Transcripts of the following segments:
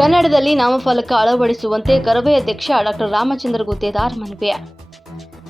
ಕನ್ನಡದಲ್ಲಿ ನಾಮಫಲಕ ಅಳವಡಿಸುವಂತೆ ಕರವೇ ಅಧ್ಯಕ್ಷ ಡಾಕ್ಟರ್ ರಾಮಚಂದ್ರ ಗುತ್ತೇದಾರ್ ಮನವಿ.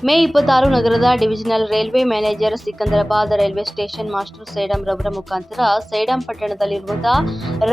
ಮೇ ಇಪ್ಪತ್ತಾರು ನಗರದ divisional railway manager Secunderabad railway station master Sedam ರವರ ಮುಖಾಂತರ ಸೈಡಂ ಪಟ್ಟಣದಲ್ಲಿರುವಂತಹ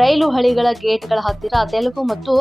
ರೈಲು ಹಳಿಗಳ ಗೇಟ್ಗಳ ಹತ್ತಿರ ತೆಲುಗು ಮತ್ತು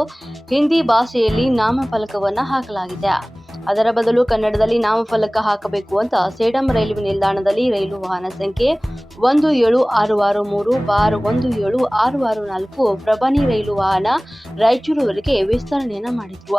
ಹಿಂದಿ ಭಾಷೆಯಲ್ಲಿ ನಾಮಫಲಕವನ್ನು ಹಾಕಲಾಗಿದೆ. ಅದರ ಬದಲು ಕನ್ನಡದಲ್ಲಿ ನಾಮಫಲಕ ಹಾಕಬೇಕು ಅಂತ ಸೇಡಂ ರೈಲ್ವೆ ನಿಲ್ದಾಣದಲ್ಲಿ ರೈಲು ವಾಹನ ಸಂಖ್ಯೆ ಒಂದು ಏಳು ಆರು ಆರು ಮೂರು ಬಾರ್ ಒಂದು ಏಳು ಆರು ಆರು ನಾಲ್ಕು ಪ್ರಭಾನಿ ರೈಲು ವಾಹನ ರಾಯಚೂರುವರೆಗೆ ವಿಸ್ತರಣೆಯನ್ನು ಮಾಡಿದ್ರು.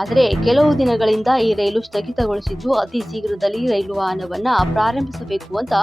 ಆದರೆ ಕೆಲವು ದಿನಗಳಿಂದ ಈ ರೈಲು ಸ್ಥಗಿತಗೊಳಿಸಿದ್ದು ಅತಿ ಶೀಘ್ರದಲ್ಲಿ ರೈಲು ವಾಹನವನ್ನು ಪ್ರಾರಂಭಿಸಬೇಕು ಅಂತ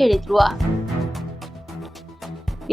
ಹೇಳಿದ್ರು.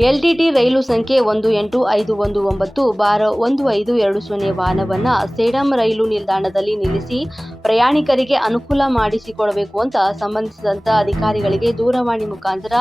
ಎಲ್ಟಿಟಿ ರೈಲು ಸಂಖ್ಯೆ ಒಂದು ಎಂಟು ಐದು ಒಂದು ಒಂಬತ್ತು ಬಾರ ಒಂದು ಐದು ಎರಡು ಸೊನ್ನೆ ವಾಹನವನ್ನು ಸೇಡಂ ರೈಲು ನಿಲ್ದಾಣದಲ್ಲಿ ನಿಲ್ಲಿಸಿ ಪ್ರಯಾಣಿಕರಿಗೆ ಅನುಕೂಲ ಮಾಡಿಸಿಕೊಡಬೇಕು ಅಂತ ಸಂಬಂಧಿಸಿದಂಥ ಅಧಿಕಾರಿಗಳಿಗೆ ದೂರವಾಣಿ ಮುಖಾಂತರ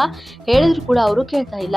ಹೇಳಿದ್ರು ಕೂಡ ಅವರು ಕೇಳ್ತಾ ಇಲ್ಲ.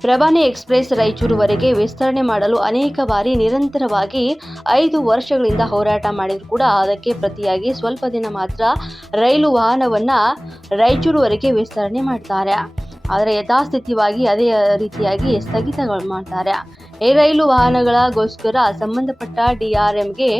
ಪ್ರಭಾನಿ ಎಕ್ಸ್ಪ್ರೆಸ್ ರಾಯಚೂರುವರೆಗೆ ವಿಸ್ತರಣೆ ಮಾಡಲು ಅನೇಕ ಬಾರಿ ನಿರಂತರವಾಗಿ ಐದು ವರ್ಷಗಳಿಂದ ಹೋರಾಟ ಮಾಡಿದ್ರು ಕೂಡ ಅದಕ್ಕೆ ಪ್ರತಿಯಾಗಿ ಸ್ವಲ್ಪ ದಿನ ಮಾತ್ರ ರೈಲು ವಾಹನವನ್ನು ರಾಯಚೂರುವರೆಗೆ ವಿಸ್ತರಣೆ ಮಾಡ್ತಾರೆ. ಆದರೆ ಯಥಾಸ್ಥಿತಿವಾಗಿ ಅದೇ ರೀತಿಯಾಗಿ ಸ್ಥಗಿತಗಳು ಮಾಡ್ತಾರೆ. ರೈಲು ವಾಹನಗಳಿಗೋಸ್ಕರ ಸಂಬಂಧಪಟ್ಟ ಡಿಆರ್ಎಂಗೆ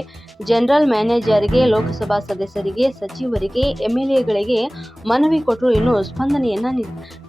ಜನರಲ್ ಮ್ಯಾನೇಜರ್ಗೆ, ಲೋಕಸಭಾ ಸದಸ್ಯರಿಗೆ, ಸಚಿವರಿಗೆ, ಎಂಎಲ್ಎಗಳಿಗೆ ಮನವಿ ಕೊಟ್ಟರು. ಇನ್ನೂ ಸ್ಪಂದನೆಯನ್ನ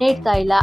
ನೀಡ್ತಾ ಇಲ್ಲ.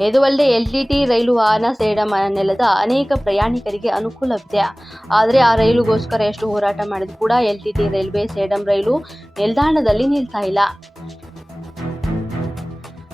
ಎಲ್ ಟಿ ಟಿ ರೈಲು ವಾಹನ ಸೇಡ ನೆಲದ ಅನೇಕ ಪ್ರಯಾಣಿಕರಿಗೆ ಅನುಕೂಲವಿದೆ. ಆದರೆ ಆ ರೈಲುಗೋಸ್ಕರ ಎಷ್ಟು ಹೋರಾಟ ಮಾಡಿದ್ರು ಕೂಡ ಎಲ್ಟಿಟಿ ರೈಲ್ವೆ ಸೇಡಂ ರೈಲು ನಿಲ್ದಾಣದಲ್ಲಿ ನಿಲ್ತಾ ಇಲ್ಲ.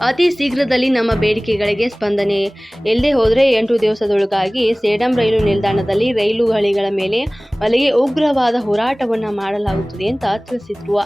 ಅತಿ ಶೀಘ್ರದಲ್ಲಿ ನಮ್ಮ ಬೇಡಿಕೆಗಳಿಗೆ ಸ್ಪಂದನೆ. ಎಲ್ಲದೆ ಹೋದರೆ ಎಂಟು ದಿವಸದೊಳಗಾಗಿ ಸೇಡಂ ರೈಲು ನಿಲ್ದಾಣದಲ್ಲಿ ರೈಲು ಹಳಿಗಳ ಮೇಲೆ ಅಲ್ಲಿಗೆ ಉಗ್ರವಾದ ಹೋರಾಟವನ್ನು ಮಾಡಲಾಗುತ್ತದೆ ಅಂತ ತಿಳಿಸಿದ್ರು.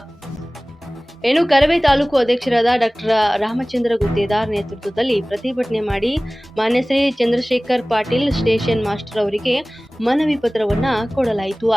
ಇನ್ನು ಕರವೇ ತಾಲೂಕು ಅಧ್ಯಕ್ಷರಾದ ಡಾಕ್ಟರ್ ರಾಮಚಂದ್ರ ಗುತ್ತೇದಾರ್ ನೇತೃತ್ವದಲ್ಲಿ ಪ್ರತಿಭಟನೆ ಮಾಡಿ ಮಾನ್ಯ ಶ್ರೀ ಚಂದ್ರಶೇಖರ್ ಪಾಟೀಲ್ ಸ್ಟೇಷನ್ ಮಾಸ್ಟರ್ ಅವರಿಗೆ ಮನವಿ ಪತ್ರವನ್ನು ಕೊಡಲಾಯಿತು.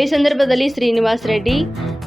ಈ ಸಂದರ್ಭದಲ್ಲಿ ಶ್ರೀನಿವಾಸ್ ರೆಡ್ಡಿ,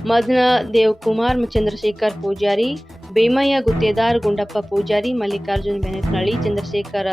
ಮದನ ದೇವಕುಮಾರ್, ಚಂದ್ರಶೇಖರ್ ಪೂಜಾರಿ ಭೀಮಯ್ಯ ಗುತ್ತೇದಾರ್, ಗುಂಡಪ್ಪ ಪೂಜಾರಿ, ಮಲ್ಲಿಕಾರ್ಜುನ್ ಬೆನಕನಳ್ಳಿ ಚಂದ್ರಶೇಖರ್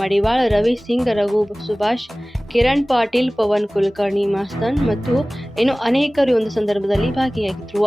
ಮಡಿವಾಳ್, ರವಿ ಸಿಂಗ್, ರಘು ಸುಭಾಷ್, ಕಿರಣ್ ಪಾಟೀಲ್, ಪವನ್ ಕುಲಕರ್ಣಿ, ಮಾಸ್ತನ್ ಮತ್ತು ಇನ್ನು ಅನೇಕರು ಒಂದು ಸಂದರ್ಭದಲ್ಲಿ ಭಾಗಿಯಾಗಿದ್ರು.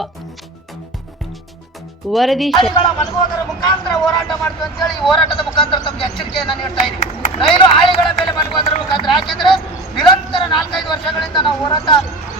ವರದಿ ಮಲಗುವುದರ ಮುಖಾಂತರ ಹೋರಾಟ ಮಾಡ್ತೀವಿ ಅಂತೇಳಿ ಈ ಹೋರಾಟದ ಮುಖಾಂತರ ತಮಗೆ ಎಚ್ಚರಿಕೆಯನ್ನು ನೀಡ್ತಾ ಇದ್ದೀವಿ ರೈಲು ಹಾಳಿಗಳ ಮೇಲೆ ಮಲಗುವುದರ ಮುಖಾಂತರ. ಯಾಕೆಂದ್ರೆ ನಿರಂತರ ನಾಲ್ಕೈದು ವರ್ಷಗಳಿಂದ ನಾವು ಹೋರಾಟ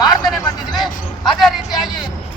ಮಾಡ್ತಾನೆ ಬಂದಿದ್ವಿ ಅದೇ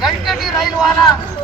ರೀತಿಯಾಗಿ ಎಲ್ ಟಿ ಟಿ ರೈಲು ವಾಹನ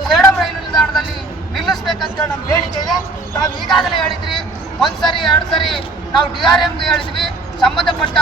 ಸೇಡಂ ರೈಲು ನಿಲ್ದಾಣದಲ್ಲಿ ನಿಲ್ಲಿಸ್ಬೇಕಂತೇಳಿ ನಮ್ಮ ಬೇಡಿಕೆ ಇದೆ. ನಾವು ಈಗಾಗಲೇ ಹೇಳಿದ್ರಿ, ಒಂದ್ಸರಿ ಎರಡು ಸರಿ ನಾವು ಡಿ ಆರ್ ಎಂಗೆ ಹೇಳಿದ್ವಿ. ಸಂಬಂಧಪಟ್ಟ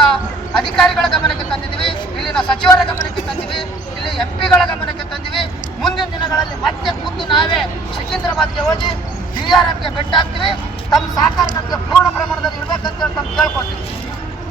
ಅಧಿಕಾರಿಗಳ ಗಮನಕ್ಕೆ ತಂದಿದ್ವಿ ಇಲ್ಲಿನ ಸಚಿವರ ಗಮನಕ್ಕೆ ತಂದಿದ್ವಿ, ಇಲ್ಲಿ ಎಂ ಪಿಗಳ ಗಮನಕ್ಕೆ ತಂದಿವಿ ಮುಂದಿನ ದಿನಗಳಲ್ಲಿ ಮತ್ತೆ ಖುದ್ದು ನಾವೇ ಸಿಕಿಂದ್ರಾಬಾದ್ಗೆ ಹೋಗಿ ಡಿ ಆರ್ ಎಂಗೆ ಬೆಟ್ಟಾಗ್ತೀವಿ ತಮ್ಮ ಸಹಕಾರ ನಮಗೆ ಪೂರ್ಣ ಪ್ರಮಾಣದಲ್ಲಿ ಇರಬೇಕಂತೇಳಿ ತಮ್ಮ ಕೇಳ್ಕೊತೀವಿ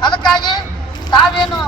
ಅದಕ್ಕಾಗಿ ತಾವೇನು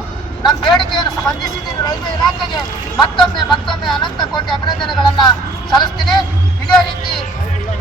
ನಮ್ಮ ಬೇಡಿಕೆಯನ್ನು ಸ್ಪಂದಿಸಿದ್ದೀನಿ ರೈಲ್ವೆ ಇಲಾಖೆಗೆ. ಮತ್ತೊಮ್ಮೆ ಮತ್ತೊಮ್ಮೆ ಅನಂತ ಕೋಟಿ ಅಭಿನಂದನೆಗಳನ್ನು ಸಲ್ಲಿಸ್ತೀನಿ. ಇದೇ ರೀತಿ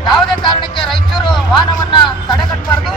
ಯಾವುದೇ ಕಾರಣಕ್ಕೆ ರಾಯಚೂರು ವಾಹನವನ್ನು ತಡೆಗಟ್ಟಬಾರ್ದು,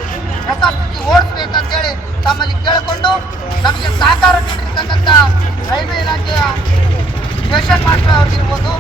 ಯಥಾಸ್ಥಿತಿ ಓಡಿಸ್ಬೇಕಂತೇಳಿ ತಮ್ಮಲ್ಲಿ ಕೇಳಿಕೊಂಡು ನಮಗೆ ಸಹಕಾರ ನೀಡಿರ್ತಕ್ಕಂಥ ರೈಲ್ವೆ ಇಲಾಖೆಯ ಸ್ಟೇಷನ್ ಮಾಸ್ಟರ್ ಅವ್ರಿಗಿರ್ಬೋದು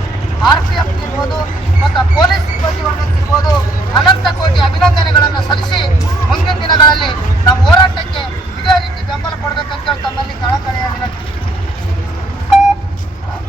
ಆರ್ ಪಿ ಎಫ್ ಇರ್ಬೋದು, ಮತ್ತು ಪೊಲೀಸ್ ಸಿಬ್ಬಂದಿ ವರ್ಗಕ್ಕಿರ್ಬೋದು ಅನಂತ ಕೋಟಿ ಅಭಿನಂದನೆಗಳನ್ನು ಸಲ್ಲಿಸಿ ಮುಂದಿನ ದಿನಗಳಲ್ಲಿ ನಮ್ಮ ಹೋರಾಟಕ್ಕೆ ಇದೇ ರೀತಿ ಬೆಂಬಲ ಕೊಡಬೇಕಂತೇಳಿ ತಮ್ಮಲ್ಲಿ ಕಳಕಳಿಯ ವಿನಂತಿ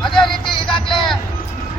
ಅದೇ ರೀತಿ ಈಗಾಗಲೇ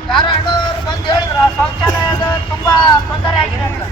ಯಾರೋ ಅಣ್ಣವರು ಬಂದು ಹೇಳಿದ್ರು ಆ ಶೌಚಾಲಯದ ತುಂಬ ಅಂತ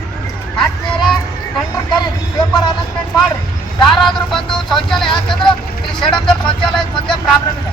ಟೆಂಡರ್ ಕರಿ ಪೇಪರ್ ಅನೌನ್ಸ್ಮೆಂಟ್ ಮಾಡ್ರಿ. ಯಾರಾದರೂ ಬಂದು ಶೌಚಾಲಯ ಯಾಕಂದ್ರೆ ಇಲ್ಲಿ ಸೇಡಂದಲ್ಲಿ ಶೌಚಾಲಯದ ಮುಂದೆ ಪ್ರಾಬ್ಲಮ್ ಇದೆ.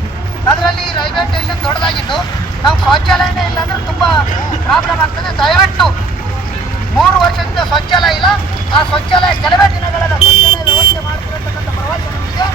ಅದರಲ್ಲಿ ರೈಲ್ವೆ ಸ್ಟೇಷನ್ ದೊಡ್ಡದಾಗಿದ್ದು, ನಾವು ಶೌಚಾಲಯನೇ ಇಲ್ಲ ಅಂದ್ರೆ ತುಂಬ ಪ್ರಾಬ್ಲಮ್ ಆಗ್ತದೆ. ದಯವಿಟ್ಟು ಮೂರು ವರ್ಷದಿಂದ ಶೌಚಾಲಯ ಇಲ್ಲ. ಆ ಶೌಚಾಲಯ ಕೆಲವೇ ದಿನಗಳಲ್ಲಿ ಶೌಚಾಲಯ ವ್ಯವಸ್ಥೆ ಮಾಡ್ತಿರತಕ್ಕಂಥ ಪ್ರವಾಸ ನಮಗಿದೆ.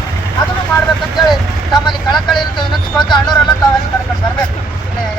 ಅದನ್ನು ಮಾಡ್ಬೇಕಂತೇಳಿ ತಮ್ಮಲ್ಲಿ ಕಳಕಳಿ ಇರುತ್ತೆ. ವಿನಂತಿಸ್ಕೊಳ್ತಾ ಅಣ್ಣವರೆಲ್ಲ ತಾವಲ್ಲಿ ಕಳ್ಕೊಂಡು ಬರಬೇಕು.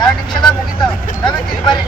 ಎರಡು ನಿಮಿಷದಾಗ ಮುಗಿತಾವೆ. ದಯವಿಟ್ಟು ಬರೀ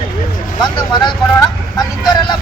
ಬಂದು ಮನವಿ ಕೊಡೋಣ. ಅಲ್ಲಿ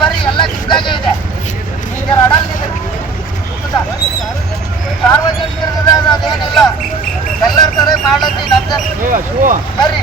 ಬರ್ರಿ ಎಲ್ಲ ನಿಮ್ದಾಗೆ ಇದೆ. ಈಗ ಅಡಲ್ ಸಾರ್ವಜನಿಕರದ ಅದೇನಿಲ್ಲ. ಎಲ್ಲರ ತರ ಮಾಡತ್ತಿ ನಮ್ದು ಬರ್ರಿ.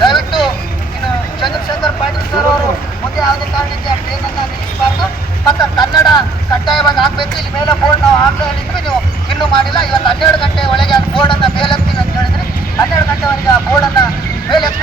ದಯವಿಟ್ಟು ಇನ್ನು ಚಂದ್ರಶೇಖರ್ ಪಾಟೀಲ್ ಸರ್ ಅವರು ಮುಂದೆ ಯಾವುದೇ ಕಾರಣಕ್ಕೆ ಆ ಟ್ರೈನನ್ನು ನಿಲ್ಲಿಸಬಾರ್ದು. ಮತ್ತು ಕನ್ನಡ ಕಡ್ಡಾಯವಾಗಿ ಹಾಕಬೇಕು. ಇಲ್ಲಿ ಮೇಲೆ ಬೋರ್ಡ್ ನಾವು ಆಗಲೇ ಹೇಳಿದ್ವಿ ನೀವು ಇನ್ನೂ ಮಾಡಿಲ್ಲ. ಇವತ್ತು ಹನ್ನೆರಡು ಗಂಟೆ ಒಳಗೆ ಆ ಬೋರ್ಡನ್ನು ಮೇಲೆತ್ತೀನಿ ಅಂತ ಹೇಳಿದ್ರಿ. ಹನ್ನೆರಡು ಗಂಟೆವರೆಗೆ ಆ ಬೋರ್ಡನ್ನು ಮೇಲೆತ್ತಬೇಕಂತ